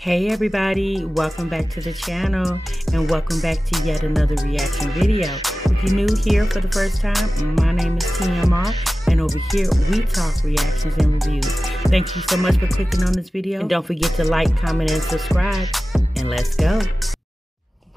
Hey everybody, welcome back to the channel and welcome back to yet another reaction video. If you're new here for the first time, my name is TMR and over here we talk reactions and reviews. Thank you so much for clicking on this video and don't forget to like, comment, and subscribe and let's go.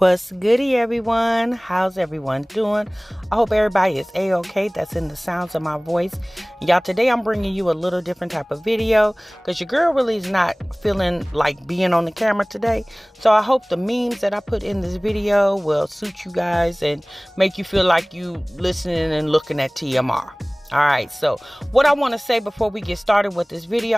What's goody, everyone? How's everyone doing? I hope everybody is a-okay. That's in the sounds of my voice. Y'all, today I'm bringing you a little different type of video because your girl really is not feeling like being on the camera today. So I hope the memes that I put in this video will suit you guys and make you feel like you listening and looking at TMR. All right, so what I want to say before we get started with this video,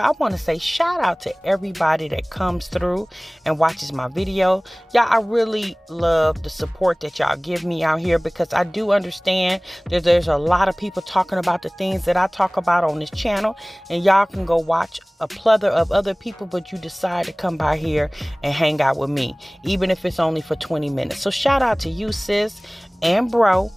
I want to say shout out to everybody that comes through and watches my video. Y'all, I really love the support that y'all give me out here because I do understand that there's a lot of people talking about the things that I talk about on this channel, and y'all can go watch a plethora of other people, but you decide to come by here and hang out with me, even if it's only for 20 minutes. So shout out to you, sis and bro.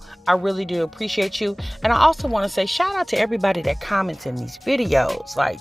I really do appreciate you. And I also want to say shout out to everybody that comments in these videos. Like,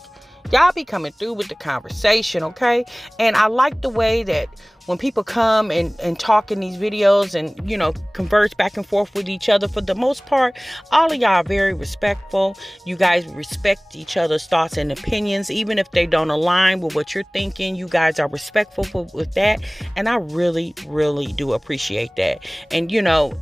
y'all be coming through with the conversation, okay? And I like the way that when people come and, and talk in these videos and, you know, converse back and forth with each other, for the most part, all of y'all are very respectful. You guys respect each other's thoughts and opinions, even if they don't align with what you're thinking. You guys are respectful with that. And I really, really do appreciate that. And, you know,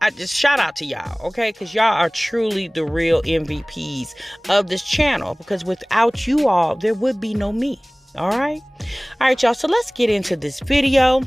I just shout out to y'all, okay? Because y'all are truly the real MVPs of this channel. Because without you all, there would be no me. All right. All right, y'all. So let's get into this video.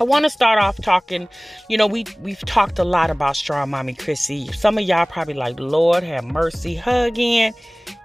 I want to start off talking, you know, we we've talked a lot about strong mommy Chrissy. Some of y'all probably like, Lord have mercy, again.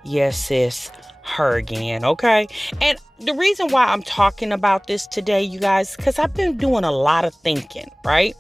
Yes, sis her again, okay? And the reason why I'm talking about this today, you guys, because I've been doing a lot of thinking, right?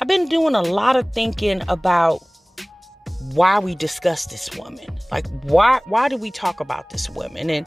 I've been doing a lot of thinking about why we discuss this woman. Like why why do we talk about this woman? And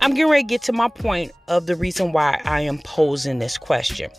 I'm getting ready to get to my point of the reason why I am posing this question.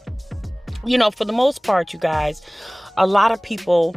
You know, for the most part, you guys, a lot of people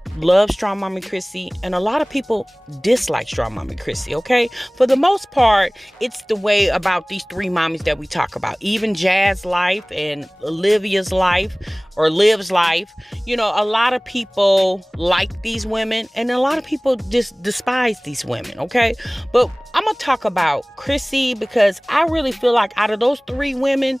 love Strong Mommy Chrissy, and a lot of people dislike Strong Mommy Chrissy, okay? For the most part, it's the way about these three mommies that we talk about. Even Jazz life and Olivia's life or Liv's life. You know, a lot of people like these women, and a lot of people just despise these women, okay? But I'm gonna talk about Chrissy because I really feel like out of those three women,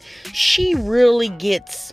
she really gets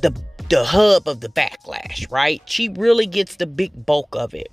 the the hub of the backlash, right? She really gets the big bulk of it.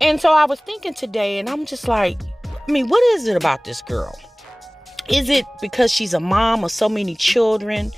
And so I was thinking today, and I'm just like, I mean, what is it about this girl? Is it because she's a mom of so many children?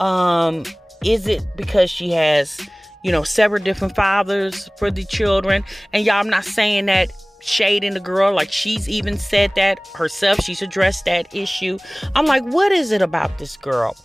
Um, is it because she has, you know, several different fathers for the children? And y'all, I'm not saying that shading the girl. Like she's even said that herself. She's addressed that issue. I'm like, what is it about this girl?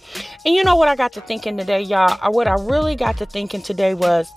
And you know what I got to thinking today, y'all? What I really got to thinking today was,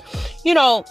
you know,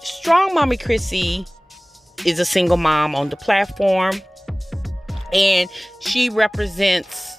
Strong Mommy Chrissy is a single mom on the platform. And she represents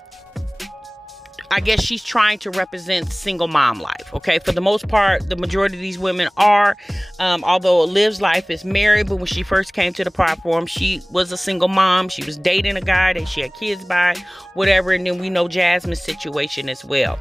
I guess she's trying to represent single mom life. Okay, for the most part, the majority of these women are. Um, although Liv's life is married, but when she first came to the platform, she was a single mom. She was dating a guy that she had kids by, whatever. And then we know Jasmine's situation as well.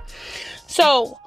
So,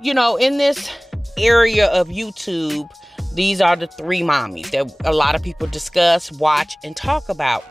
you know, in this area of YouTube, these are the three mommies that a lot of people discuss, watch, and talk about.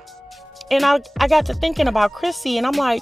And I, I got to thinking about Chrissy, and I'm like,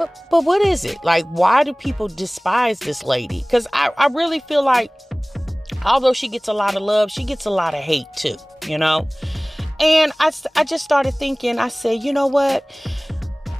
but but what is it? Like why do people despise this lady? Cuz I I really feel like although she gets a lot of love, she gets a lot of hate too, you know? And I I just started thinking, I said, you know what?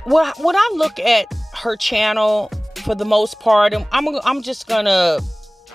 When, when I look at her channel for the most part, I'm I'm just going to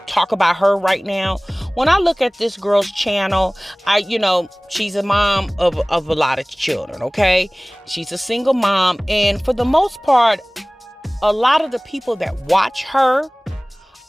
talk about her right now when I look at this girl's channel, I, you know, she's a mom of, of a lot of children, okay? She's a single mom. And for the most part, a lot of the people that watch her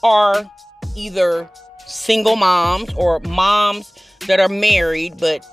are either single moms or moms that are married, but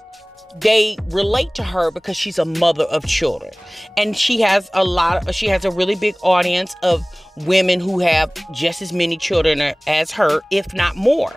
they relate to her because she's a mother of children and she has a lot of, she has a really big audience of women who have just as many children as her if not more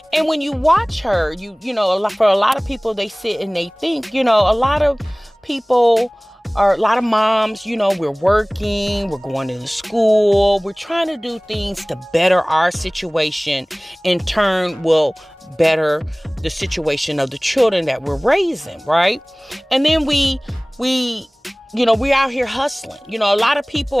and when you watch her, you you know, for a lot of people, they sit and they think. You know, a lot of people are a lot of moms, you know, we're working, we're going to school, we're trying to do things to better our situation. In turn, will better the situation of the children that we're raising, right? And then we we you know, we're out here hustling. You know, a lot of people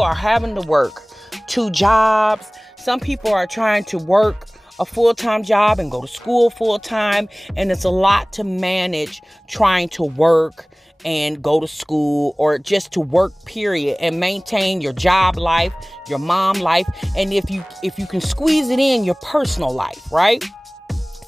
are having to work two jobs. Some people are trying to work a full time job and go to school full time. And it's a lot to manage trying to work and go to school or just to work period and maintain your job life your mom life and if you if you can squeeze it in your personal life right?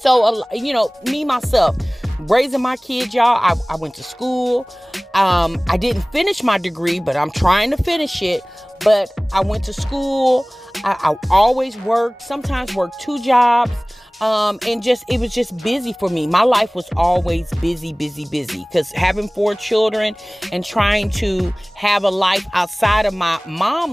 So you know me myself raising my kids y'all I, I went to school. Um, i didn't finish my degree but i'm trying to finish it. But i went to school I, I always worked sometimes worked two jobs um, and just it was just busy for me. My life was always busy, busy, busy because having four children and trying to have a life outside of my mom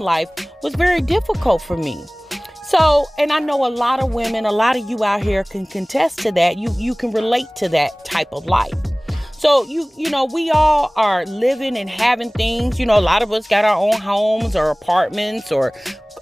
life was very difficult for me. So, and I know a lot of women, a lot of you out here can contest to that. You you can relate to that type of life. So you you know we all are living and having things. You know, a lot of us got our own homes or apartments or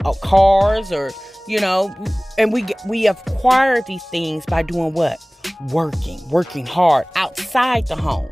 uh, cars or you know, and we we acquire these things by doing what? Working, working hard outside the home.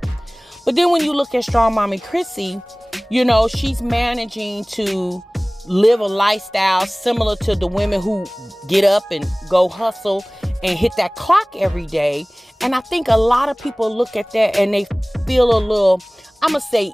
But then when you look at Strong Mommy Chrissy, you know, she's managing to live a lifestyle similar to the women who get up and go hustle and hit that clock every day. And I think a lot of people look at that and they feel a little, I'm going to say,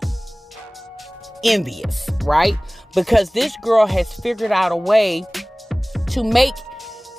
envious, right? Because this girl has figured out a way to make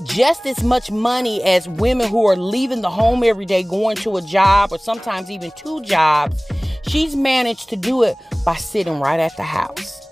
just as much money as women who are leaving the home every day, going to a job or sometimes even two jobs. She's managed to do it by sitting right at the house.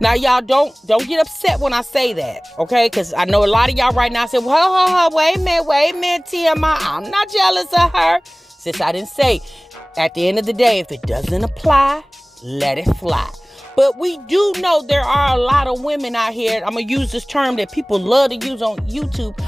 Now, y'all don't don't get upset when I say that, okay? Because I know a lot of y'all right now say, "Well, ho, ho, wait a minute, wait a minute, TMR. I'm not jealous of her." Since I didn't say, at the end of the day, if it doesn't apply, let it fly. But we do know there are a lot of women out here. I'm gonna use this term that people love to use on YouTube.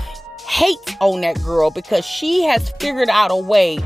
Hate on that girl because she has figured out a way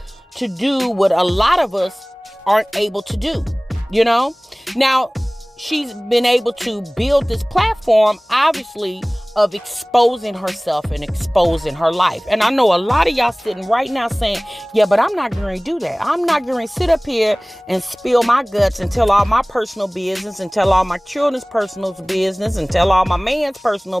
to do what a lot of us aren't able to do. You know? Now, she's been able to build this platform, obviously, of exposing herself and exposing her life. And I know a lot of y'all sitting right now saying, Yeah, but I'm not going to do that. I'm not going to sit up here and spill my guts and tell all my personal business and tell all my children's personal business and tell all my man's personal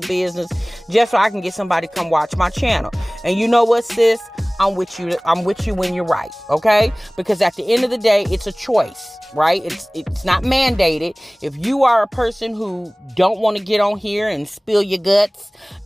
business just so I can get somebody to come watch my channel. And you know what, sis? I'm with you. I'm with you when you're right. Okay? Because at the end of the day, it's a choice, right? It's it's not mandated. If you are a person who don't want to get on here and spill your guts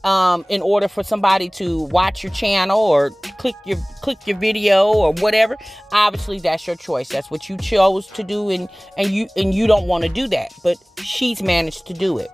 um, in order for somebody to watch your channel or click your click your video or whatever, obviously that's your choice. That's what you chose to do, and and you and you don't want to do that. But she's managed to do it.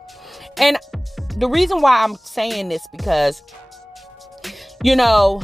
And the reason why I'm saying this because you know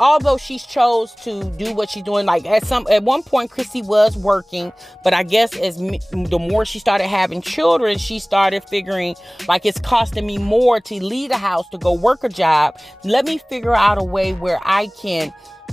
although she's chose to do what she's doing like at some at one point chrissy was working but i guess as the more she started having children she started figuring like it's costing me more to leave the house to go work a job. Let me figure out a way where i can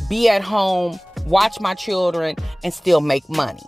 be at home watch my children and still make money.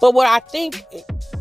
But what i think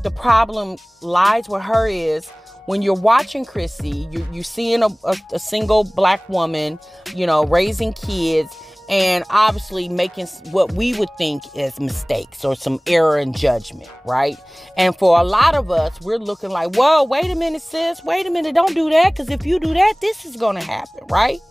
the problem lies with her is when you're watching Chrissy, you, you're seeing a, a, a single black woman, you know, raising kids and obviously making what we would think is mistakes or some error in judgment, right? And for a lot of us, we're looking like, whoa, wait a minute, sis, wait a minute, don't do that, because if you do that, this is to happen, right?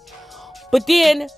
But then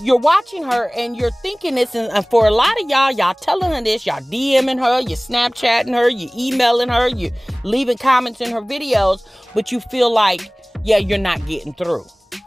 you're watching her and you're thinking this, and for a lot of y'all, y'all telling her this, y'all DMing her, you're Snapchatting her, you're emailing her, you're leaving comments in her videos, but you feel like, yeah, you're not getting through.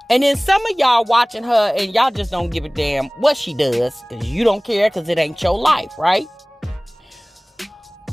And then some of y'all watching her and y'all just don't give a damn what she does because you don't care because it ain't your life, right?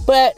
But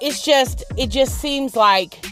it's just, it just seems like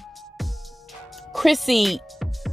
Chrissy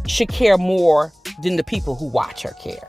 should care more than the people who watch her care.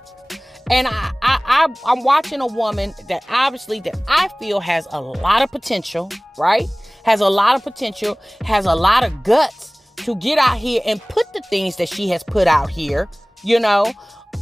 And I, I, I, am watching a woman that obviously that I feel has a lot of potential, right? Has a lot of potential, has a lot of guts to get out here and put the things that she has put out here, you know.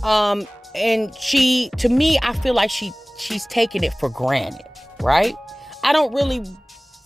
Um, and she, to me, I feel like she she's taking it for granted, right? I don't really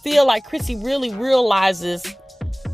feel like Chrissy really realizes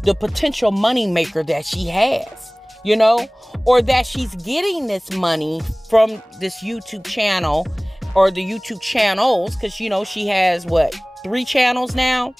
the potential money maker that she has, you know, or that she's getting this money from this YouTube channel or the YouTube channels because you know she has what three channels now.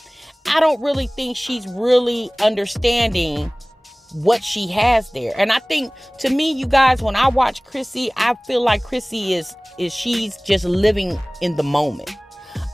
I don't really think she's really understanding what she has there. And I think to me, you guys, when I watch Chrissy, I feel like Chrissy is is she's just living in the moment.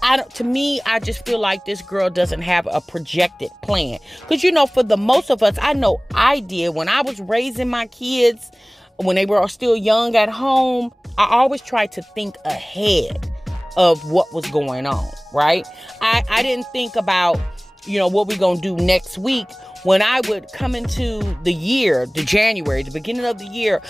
I don't, to me, I just feel like this girl doesn't have a projected plan. Because, you know, for the most of us, I know I did when I was raising my kids, when they were still young at home, I always tried to think ahead of what was going on, right? I, I didn't think about, you know, what we're going to do next week when I would come into the year, the January, the beginning of the year,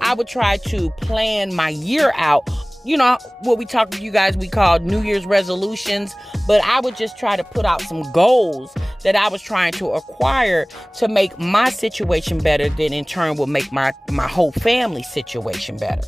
I would try to plan my year out. You know, what we talk to you guys, we call New Year's resolutions, but I would just try to put out some goals that I was trying to acquire to make my situation better, that in turn will make my, my whole family situation better.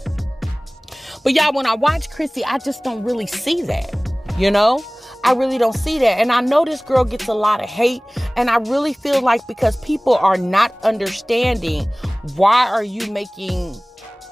But y'all, when I watch Chrissy, I just don't really see that, you know? I really don't see that. And I know this girl gets a lot of hate. And I really feel like because people are not understanding why are you making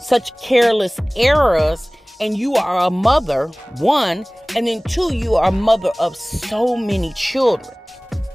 such careless errors and you are a mother, one, and then two, you are a mother of so many children,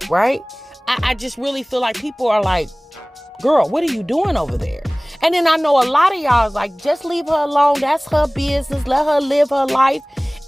right? I, I just really feel like people are like, girl, what are you doing over there? And then I know a lot of y'all is like, just leave her alone. That's her business. Let her live her life.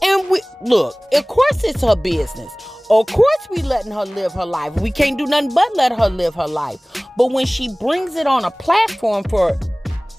And we look, of course it's her business. Of course we letting her live her life. We can't do nothing but let her live her life. But when she brings it on a platform for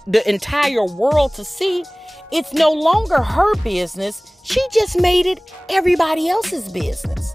the entire world to see, it's no longer her business. She just made it everybody else's business.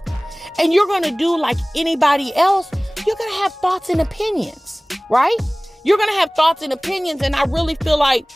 And you're going to do like anybody else. You're going to have thoughts and opinions, right? You're going to have thoughts and opinions. And I really feel like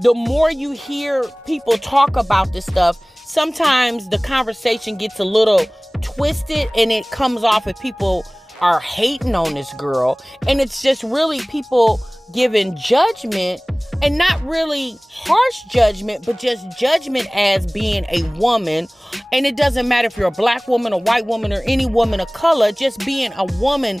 the more you hear people talk about this stuff, sometimes the conversation gets a little twisted and it comes off as people are hating on this girl. And it's just really people giving judgment and not really harsh judgment, but just judgment as being a woman. And it doesn't matter if you're a black woman, a white woman, or any woman of color, just being a woman,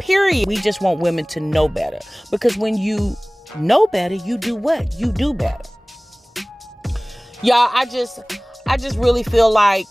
period. We just want women to know better. Because when you know better, you do what? You do better. Y'all, I just I just really feel like,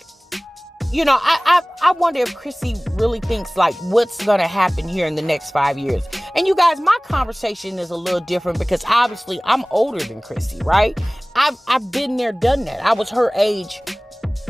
you know, I, I, I wonder if Chrissy really thinks like what's gonna happen here in the next five years. And you guys, my conversation is a little different because obviously I'm older than Chrissy, right? I've I've been there, done that. I was her age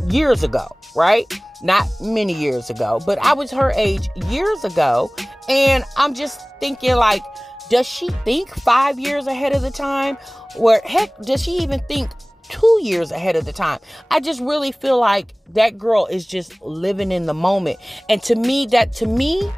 years ago, right? Not many years ago, but I was her age years ago. And I'm just thinking like, does she think five years ahead of the time? Or heck, does she even think two years ahead of the time. I just really feel like that girl is just living in the moment. And to me, that to me,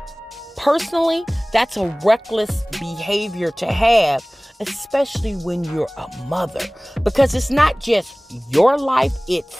personally, that's a reckless behavior to have, especially when you're a mother. Because it's not just your life, it's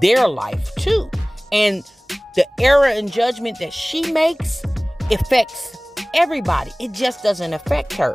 their life too. And the error and judgment that she makes affects everybody. It just doesn't affect her.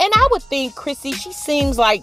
And I would think Chrissy, she seems like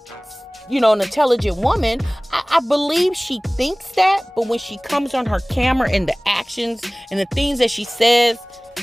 you know, an intelligent woman, I, I, believe she thinks that, but when she comes on her camera and the actions and the things that she says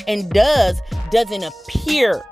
and does doesn't appear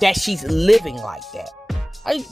that she's living like that.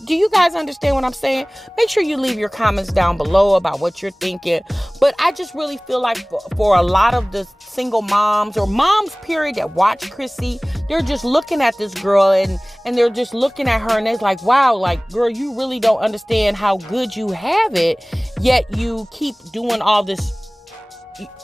Do you guys understand what I'm saying? Make sure you leave your comments down below about what you're thinking. But I just really feel like for, for a lot of the single moms or moms, period, that watch Chrissy, they're just looking at this girl and and they're just looking at her and it's like, wow, like girl, you really don't understand how good you have it, yet you keep doing all this.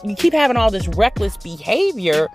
You keep having all this reckless behavior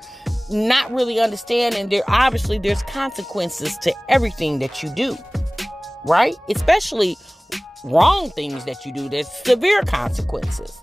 not really understanding there obviously there's consequences to everything that you do right? Especially wrong things that you do, there's severe consequences.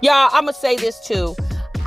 Y'all, I'm gonna say this too.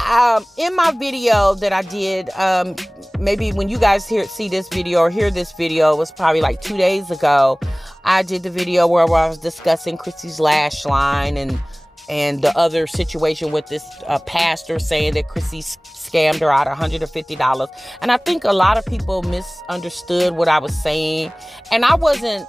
Um, in my video that I did, um, maybe when you guys hear see this video or hear this video, it was probably like two days ago. I did the video where, where I was discussing Chrissy's lash line and and the other situation with this uh, pastor saying that Chrissy scammed her out $150. And I think a lot of people misunderstood what I was saying. And I wasn't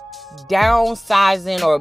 downsizing or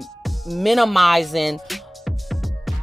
minimizing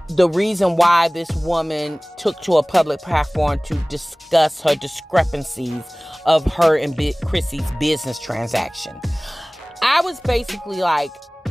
the reason why this woman took to a public platform to discuss her discrepancies of her and B- Chrissy's business transaction. I was basically like,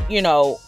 you know,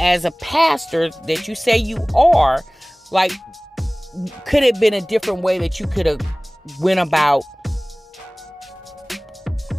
as a pastor that you say you are, like, could it been a different way that you could have went about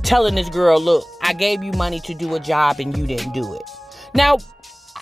telling this girl, look, I gave you money to do a job and you didn't do it. Now,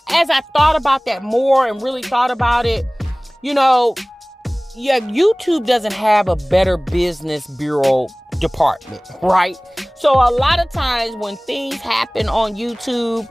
as I thought about that more and really thought about it, you know, yeah, YouTube doesn't have a better business bureau department, right? So a lot of times when things happen on YouTube,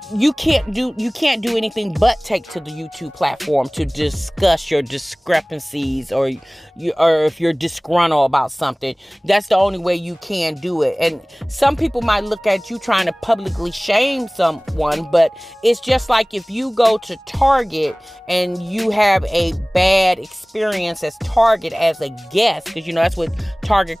you can't do you can't do anything but take to the YouTube platform to discuss your discrepancies or you or if you're disgruntled about something. That's the only way you can do it. And some people might look at you trying to publicly shame someone, but it's just like if you go to Target and you have a bad experience as Target as a guest, because you know that's what Target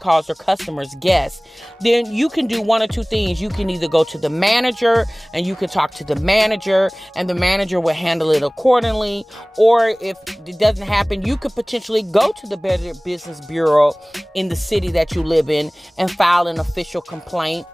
calls their customers guests, then you can do one or two things. You can either go to the manager and you can talk to to the manager and the manager will handle it accordingly. Or if it doesn't happen, you could potentially go to the Better Business Bureau in the city that you live in and file an official complaint.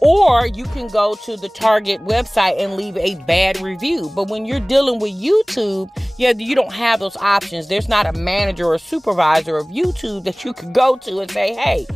Or you can go to the Target website and leave a bad review. But when you're dealing with YouTube, yeah, you don't have those options. There's not a manager or supervisor of YouTube that you could go to and say, hey,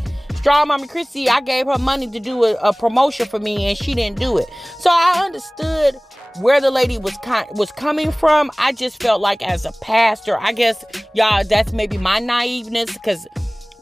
Strong Mommy Chrissy, I gave her money to do a, a, promotion for me and she didn't do it. So I understood where the lady was con- was coming from. I just felt like as a pastor, I guess y'all that's maybe my naiveness cuz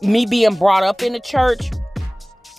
me being brought up in the church,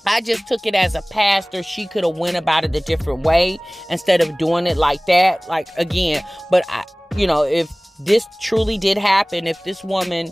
I just took it as a pastor. She could have went about it a different way instead of doing it like that. Like again, but I, you know, if this truly did happen, if this woman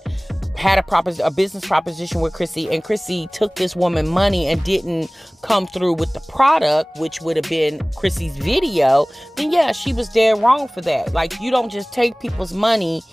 had a propos- a business proposition with Chrissy, and Chrissy took this woman money and didn't come through with the product, which would have been Chrissy's video, then yeah, she was dead wrong for that. Like you don't just take people's money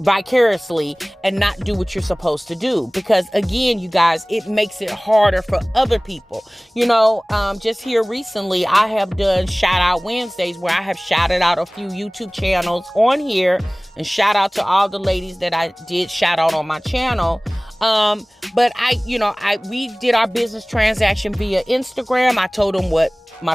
vicariously and not do what you're supposed to do. Because again you guys it makes it harder for other people. You know um, just here recently i have done shout out wednesdays where i have shouted out a few youtube channels on here. And shout out to all the ladies that i did shout out on my channel. Um, but i you know i we did our business transaction via instagram. I told them what my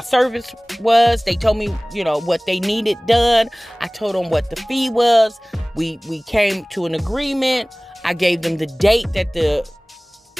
service was. They told me, you know, what they needed done. I told them what the fee was. We we came to an agreement. I gave them the date that the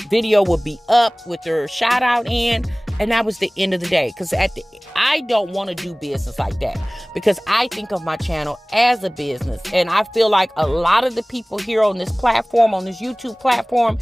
video would be up with their shout out in and that was the end of the day because at the i don't want to do business like that because i think of my channel as a business and i feel like a lot of the people here on this platform on this youtube platform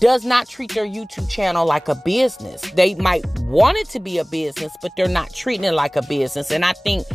does not treat their YouTube channel like a business. They might want it to be a business, but they're not treating it like a business. And I think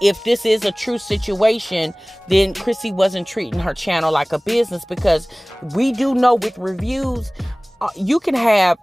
if this is a true situation, then Chrissy wasn't treating her channel like a business because we do know with reviews, uh, you can have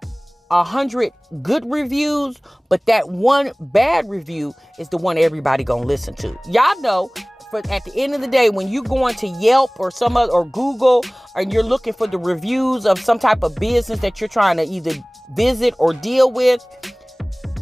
a hundred good reviews, but that one bad review is the one everybody gonna listen to. Y'all know for at the end of the day, when you go into Yelp or some other or Google and you're looking for the reviews of some type of business that you're trying to either visit or deal with,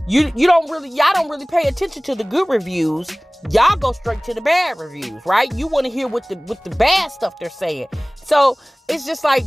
you you don't really y'all don't really pay attention to the good reviews. Y'all go straight to the bad reviews, right? You want to hear what the what the bad stuff they're saying. So it's just like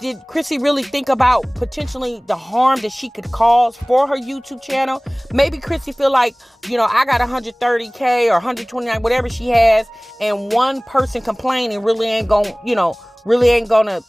did Chrissy really think about potentially the harm that she could cause for her YouTube channel? Maybe Chrissy feel like, you know, I got 130k or 129, whatever she has, and one person complaining really ain't gonna, you know, really ain't gonna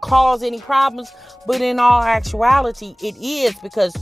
cause any problems. But in all actuality, it is because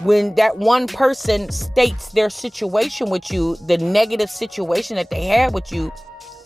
when that one person states their situation with you, the negative situation that they had with you,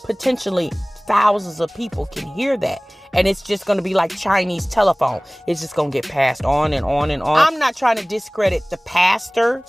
potentially thousands of people can hear that. And it's just going to be like Chinese telephone. It's just going to get passed on and on and on. I'm not trying to discredit the pastor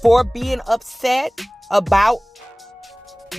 for being upset about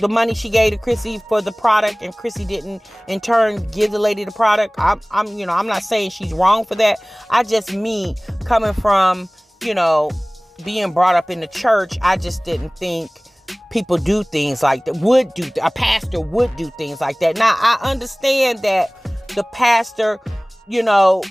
the money she gave to Chrissy for the product and Chrissy didn't in turn give the lady the product. I'm I'm you know, I'm not saying she's wrong for that. I just me coming from, you know, being brought up in the church, I just didn't think people do things like that would do a pastor would do things like that. Now i understand that the pastor you know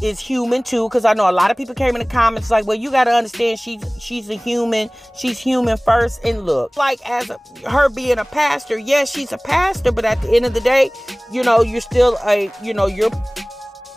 is human too because i know a lot of people came in the comments like well you got to understand she's she's a human. She's human first. And look like as a, her being a pastor yes she's a pastor but at the end of the day you know you're still a you know you're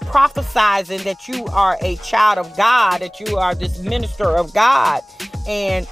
prophesizing that you are a child of god that you are this minister of god. And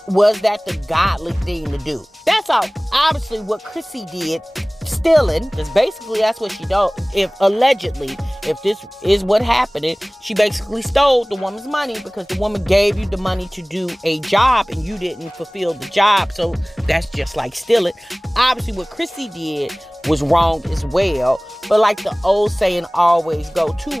was that the godly thing to do. That's all. Obviously what chrissy did stealing because basically that's what she do if allegedly if this is what happened she basically stole the woman's money because the woman gave you the money to do a job and you didn't fulfill the job. So that's just like stealing. Obviously what chrissy did was wrong as well but like the old saying always go two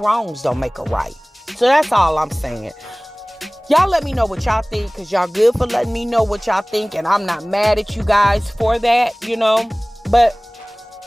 wrongs don't make a right. So that's all i'm saying y'all let me know what y'all think because y'all good for letting me know what y'all think and i'm not mad at you guys for that you know? But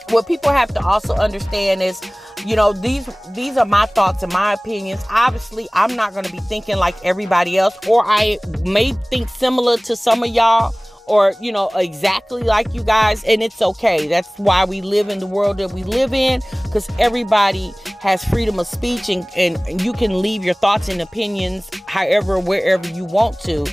what people have to also understand is you know these these are my thoughts and my opinions. Obviously i'm not going to be thinking like everybody else or i may think similar to some of y'all or you know exactly like you guys and it's okay. That's why we live in the world that we live in because everybody has freedom of speech and, and you can leave your thoughts and opinions however wherever you want to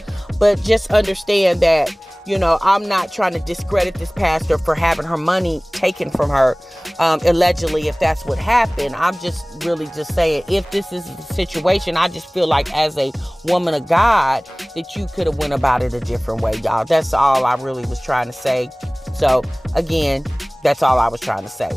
but just understand that you know, I'm not trying to discredit this pastor for having her money taken from her, um, allegedly, if that's what happened. I'm just really just saying, if this is the situation, I just feel like as a woman of God, that you could have went about it a different way, y'all. That's all I really was trying to say. So again, that's all I was trying to say.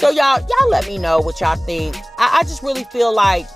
So y'all, y'all let me know what y'all think. I, I just really feel like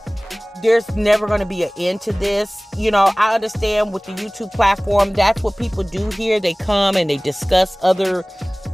there's never going to be an end to this. You know, I understand with the YouTube platform, that's what people do here. They come and they discuss other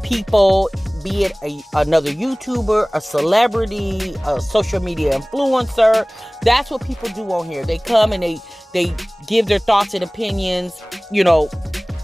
people, be it a, another YouTuber, a celebrity, a social media influencer. That's what people do on here. They come and they they give their thoughts and opinions, you know,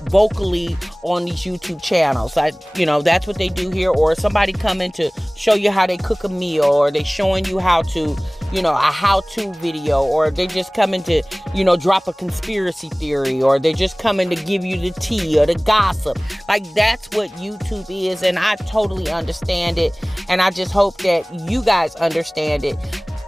vocally on these YouTube channels. I, you know, that's what they do here. Or somebody coming to show you how they cook a meal, or they showing you how to, you know, a how-to video, or they just coming to, you know, drop a conspiracy theory, or they just coming to give you the tea or the gossip. Like that's what YouTube is, and I totally understand it. And I just hope that you guys understand it.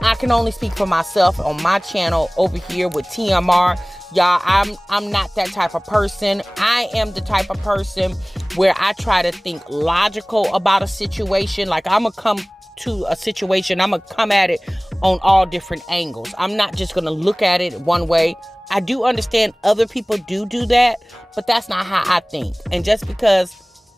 I can only speak for myself on my channel over here with TMR y'all i'm i'm not that type of person. I am the type of person where i try to think logical about a situation. Like i'm gonna come to a situation i'm gonna come at it on all different angles. I'm not just gonna look at it one way. I do understand other people do do that but that's not how i think. And just because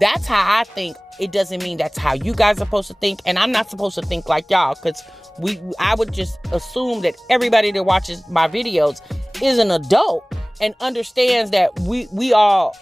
that's how i think it doesn't mean that's how you guys are supposed to think. And i'm not supposed to think like y'all because we i would just assume that everybody that watches my videos is an adult and understands that we we all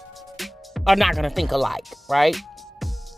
are not going to think alike, right?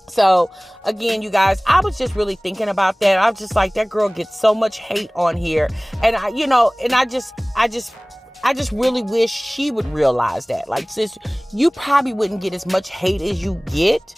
So, again, you guys, I was just really thinking about that. I was just like, that girl gets so much hate on here. And I, you know, and I just, I just, I just really wish she would realize that. Like, sis, you probably wouldn't get as much hate as you get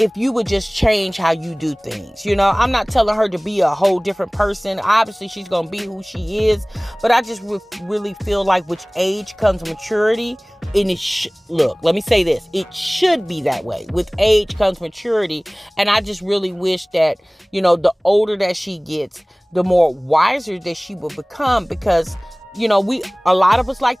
if you would just change how you do things. You know, I'm not telling her to be a whole different person. Obviously, she's going to be who she is. But I just re- really feel like with age comes maturity. And it sh- look, let me say this it should be that way. With age comes maturity. And I just really wish that, you know, the older that she gets, the more wiser that she will become because you know we a lot of us like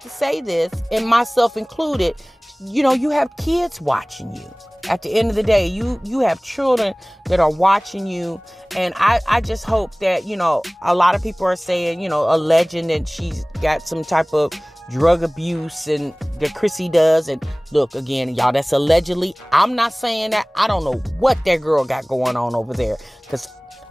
to say this and myself included you know you have kids watching you. At the end of the day you you have children that are watching you. And i i just hope that you know a lot of people are saying you know a legend that she's got some type of drug abuse and that chrissy does. And look again y'all that's allegedly i'm not saying that. I don't know what that girl got going on over there because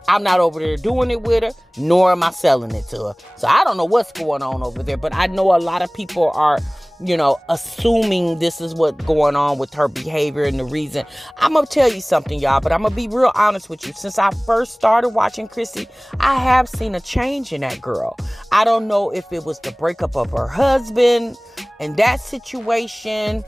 I'm not over there doing it with her, nor am I selling it to her. So I don't know what's going on over there, but I know a lot of people are you know, assuming this is what's going on with her behavior and the reason. I'm gonna tell you something, y'all, but I'm gonna be real honest with you. Since I first started watching Chrissy, I have seen a change in that girl. I don't know if it was the breakup of her husband and that situation.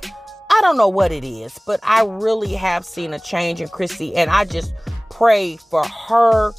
I don't know what it is, but I really have seen a change in Chrissy, and I just pray for her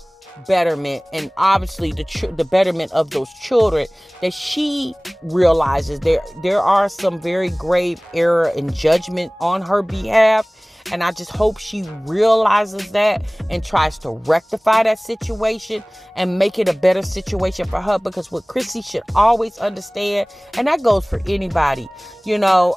betterment and obviously the ch- the betterment of those children that she realizes there there are some very grave error in judgment on her behalf And I just hope she realizes that and tries to rectify that situation and make it a better situation for her. Because what Chrissy should always understand, and that goes for anybody, you know,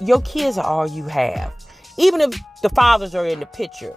your kids are all you have. Even if the fathers are in the picture,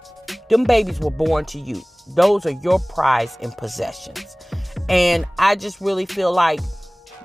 them babies were born to you. Those are your prize and possessions. And I just really feel like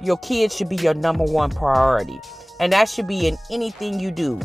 your kids should be your number one priority. And that should be in anything you do.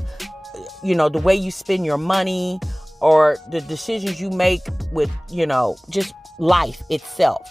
You know, the way you spend your money or the decisions you make with, you know, just life itself.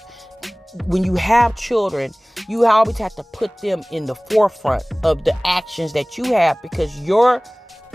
When you have children, you always have to put them in the forefront of the actions that you have because your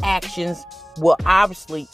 actions will obviously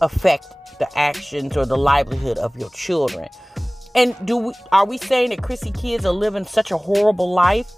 affect the actions or the livelihood of your children. And do we are we saying that Chrissy kids are living such a horrible life?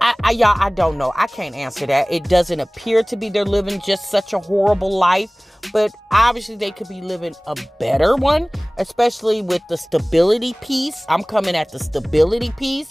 I, I y'all I don't know. I can't answer that. It doesn't appear to be they're living just such a horrible life, but obviously they could be living a better one, especially with the stability piece. I'm coming at the stability piece.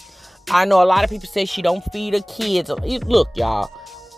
I know a lot of people say she don't feed her kids. Look, y'all,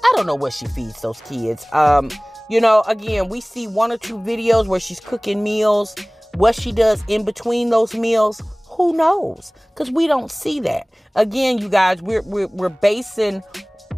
I don't know what she feeds those kids. Um, you know, again, we see one or two videos where she's cooking meals what she does in between those meals, who knows? Because we don't see that. Again, you guys, we're, we're, we're basing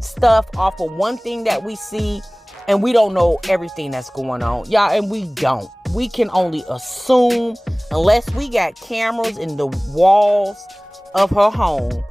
stuff off of one thing that we see and we don't know everything that's going on. Y'all, and we don't. We can only assume, unless we got cameras in the walls of her home,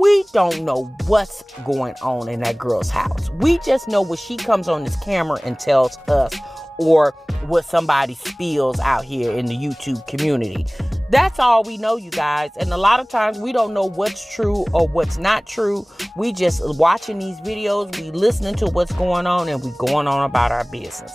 we don't know what's going on in that girl's house. We just know what she comes on this camera and tells us or what somebody spills out here in the YouTube community. That's all we know, you guys. And a lot of times we don't know what's true or what's not true. We just watching these videos, we listening to what's going on, and we going on about our business.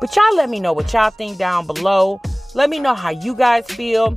But y'all let me know what y'all think down below. Let me know how you guys feel.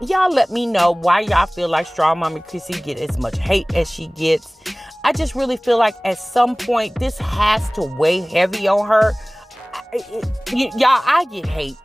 Y'all let me know why y'all feel like Strong Mommy Chrissy get as much hate as she gets. I just really feel like at some point this has to weigh heavy on her y'all, I get hate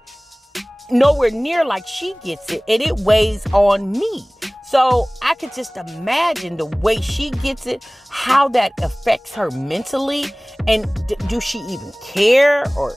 nowhere near like she gets it, and it weighs on me. So I could just imagine the way she gets it, how that affects her mentally, and d- do she even care? Or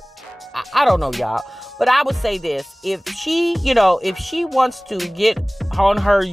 I, I don't know, y'all. But I would say this: if she, you know, if she wants to get on her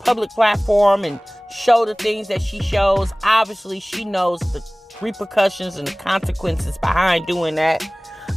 public platform and show the things that she shows, obviously she knows the repercussions and the consequences behind doing that.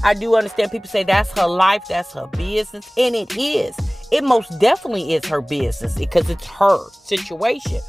I do understand people say that's her life, that's her business, and it is. It most definitely is her business because it's her situation.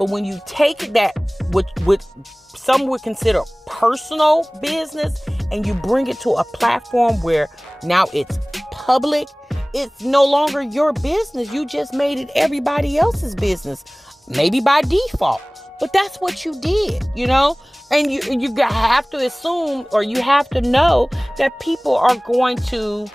But when you take that, which, which some would consider personal business, and you bring it to a platform where now it's public, it's no longer your business. You just made it everybody else's business, maybe by default. But that's what you did, you know? And you you have to assume or you have to know that people are going to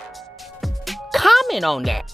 comment on that.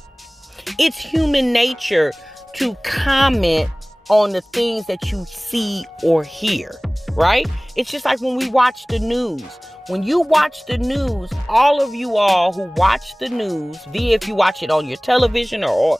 It's human nature to comment on the things that you see or hear, right? It's just like when we watch the news. When you watch the news, all of you all who watch the news, via if you watch it on your television or, or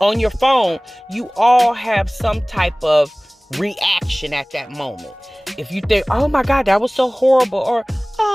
on your phone, you all have some type of reaction at that moment. If you think, oh my God, that was so horrible, or oh,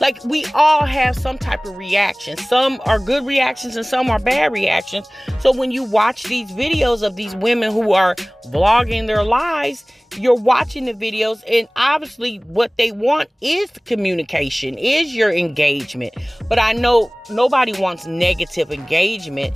like we all have some type of reaction. Some are good reactions and some are bad reactions. So when you watch these videos of these women who are vlogging their lives, you're watching the videos, and obviously, what they want is communication, is your engagement. But I know nobody wants negative engagement,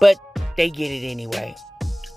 but they get it anyway.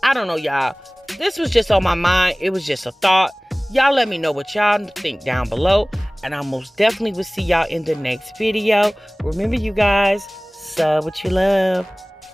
I don't know, y'all this was just on my mind. It was just a thought. Y'all let me know what y'all think down below. And I most definitely will see y'all in the next video. Remember, you guys, sub what you love.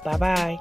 Bye-bye.